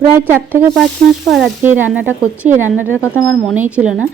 প্রায় চার থেকে পাঁচ মাস পর আজকে এই রান্নাটা করছি। এই রান্নাটার কথা আমার মনেই ছিল না।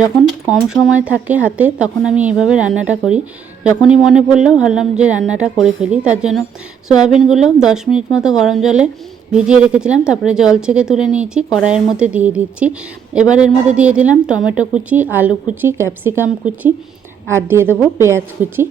যখন কম সময় থাকে হাতে, তখন আমি এইভাবে রান্নাটা করি। যখনই মনে পড়ল ভাবলাম যে রান্নাটা করে ফেলি, তার জন্য সয়াবিনগুলো দশ মিনিট মতো গরম জলে ভিজিয়ে রেখেছিলাম। তারপরে জল ছেঁকে তুলে নিয়েছি, কড়াইয়ের মধ্যে দিয়ে দিচ্ছি। এবার এর মধ্যে দিয়ে দিলাম টমেটো কুচি, আলু কুচি, ক্যাপসিকাম কুচি, আর দিয়ে দেবো পেঁয়াজ কুচি।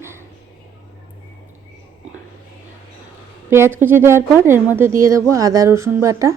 পেঁয়াজ কুচি দেওয়ার পর এর মধ্যে দিয়ে দেবো আদা, রসুন বাটা,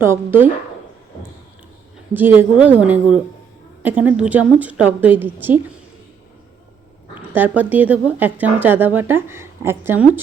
টক দই, জিরে গুঁড়ো, ধনে গুঁড়ো। এখানে দু চামচ টক দই দিচ্ছি। তারপর দিয়ে দেবো এক চামচ আদা বাটা, এক চামচ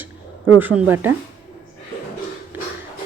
রসুন বাটা।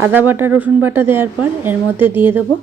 আদা বাটা, রসুন বাটা দেওয়ার পর এর মধ্যে দিয়ে দেবো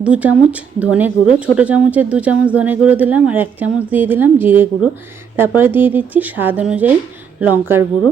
দু চামচ ধনে গুঁড়ো, ছোটো চামচের দু চামচ ধনে গুঁড়ো দিলাম আর এক চামচ দিয়ে দিলাম জিরে গুঁড়ো। তারপরে দিয়ে দিচ্ছি স্বাদ অনুযায়ী লঙ্কার গুঁড়ো।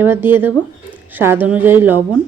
এবার দিয়ে দেবো স্বাদ অনুযায়ী লবণ।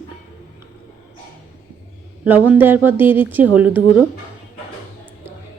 লবণ দেওয়ার পর দিয়ে দিচ্ছি হলুদ গুঁড়ো।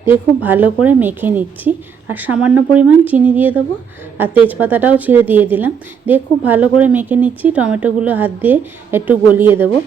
দিয়ে খুব ভালো করে মেখে নিচ্ছি আর সামান্য পরিমাণ চিনি দিয়ে দেবো আর তেজপাতাটাও ছিঁড়ে দিয়ে দিলাম। দিয়ে খুব ভালো করে মেখে নিচ্ছি, টমেটোগুলো হাত দিয়ে একটু গলিয়ে দেবো।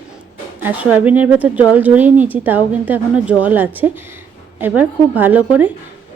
আর সয়াবিনের ভেতর জল ঝরিয়ে নিয়েছি, তাও কিন্তু এখনও জল আছে। এবার খুব ভালো করে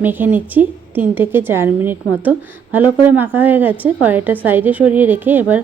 মেখে নিচ্ছি তিন থেকে চার মিনিট মতো। ভালো করে মাখা হয়ে গেছে, কড়াইটা সাইডে সরিয়ে রেখে এবার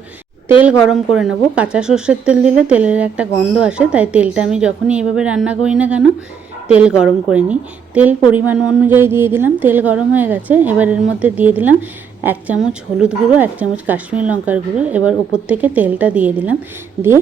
তেল গরম করে নেব। কাঁচা সর্ষের তেল দিলে তেলের একটা গন্ধ আসে, তাই তেলটা আমি যখনই এইভাবে রান্না করি না কেন, তেল গরম করে নিই। তেল পরিমাণ অনুযায়ী দিয়ে দিলাম, তেল গরম হয়ে গেছে। এবার এর মধ্যে দিয়ে দিলাম এক চামচ হলুদ গুঁড়ো, এক চামচ কাশ্মীর লঙ্কার গুঁড়ো। এবার ওপর থেকে তেলটা দিয়ে দিলাম। দিয়ে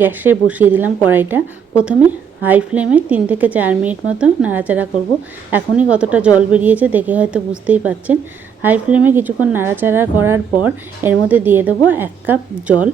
গ্যাসে বসিয়ে দিলাম কড়াইটা। প্রথমে হাই ফ্লেমে তিন থেকে চার মিনিট মতো নাড়াচাড়া করব। এখনই কতটা জল বেরিয়েছে দেখে হয়তো বুঝতেই পাচ্ছেন হাই ফ্লেমে কিছুক্ষণ নাড়াচাড়া করার পর এর মধ্যে দিয়ে দেবো এক কাপ জল।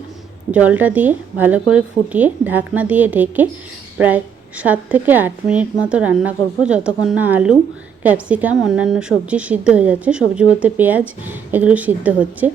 জলটা দিয়ে ভালো করে ফুটিয়ে ঢাকনা দিয়ে ঢেকে প্রায় সাত থেকে আট মিনিট মতো রান্না করব। যতক্ষণ না আলু, ক্যাপসিকাম, অন্যান্য সবজি সিদ্ধ হয়ে যাচ্ছে, সবজি বলতে পেঁয়াজ, এগুলো সিদ্ধ হচ্ছে।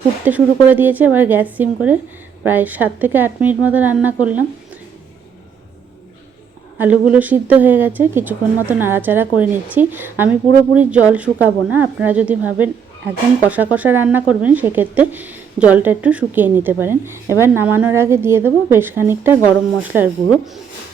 ফুটতে শুরু করে দিয়েছে, এবার গ্যাস সিম করে প্রায় সাত থেকে আট মিনিট মতো রান্না করলাম। আলুগুলো সিদ্ধ হয়ে গেছে, কিছুক্ষণ মতো নাড়াচাড়া করে নিচ্ছি। আমি পুরোপুরি জল শুকাবো না, আপনারা যদি ভাবেন একদম কষা কষা রান্না করবেন, সেক্ষেত্রে জলটা একটু শুকিয়ে নিতে পারেন। এবার নামানোর আগে দিয়ে দেবো বেশ খানিকটা গরম মশলার গুঁড়ো।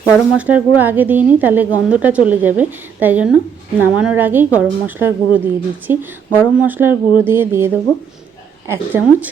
গরম মশলার গুঁড়ো আগে দিয়ে নিই, তাহলে গন্ধটা চলে যাবে। তাই জন্য নামানোর আগেই গরম মশলার গুঁড়ো দিয়ে দিচ্ছি। গরম মশলার গুঁড়ো দিয়ে দিয়ে দেবো এক চামচ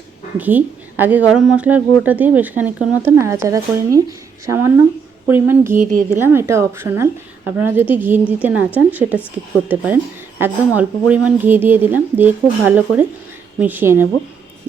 ঘি, আগে গরম মশলার গুঁড়োটা দিয়ে বেশ খানিক্ষণ মতো নাড়াচাড়া করে নিয়ে সামান্য পরিমাণ ঘি দিয়ে দিলাম, এটা অপশনাল আপনারা যদি ঘি দিতে না চান, সেটা স্কিপ করতে পারেন। একদম অল্প পরিমাণ ঘি দিয়ে দিলাম, দিয়ে খুব ভালো করে মিশিয়ে নেব।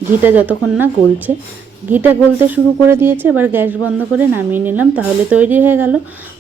ঘিটা যতক্ষণ না গলছে। ঘিটা গলতে শুরু করে দিয়েছে, এবার গ্যাস বন্ধ করে নামিয়ে নিলাম, তাহলে তৈরি হয়ে গেল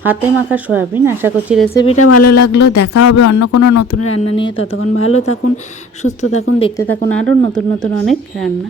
হাতে মাখা সয়াবিন। আশা করছি রেসিপিটা ভালো লাগল। দেখা হবে অন্য কোনো নতুন রান্না নিয়ে। ততক্ষণ ভালো থাকুন, সুস্থ থাকুন, দেখতে থাকুন আরও নতুন নতুন অনেক রান্না।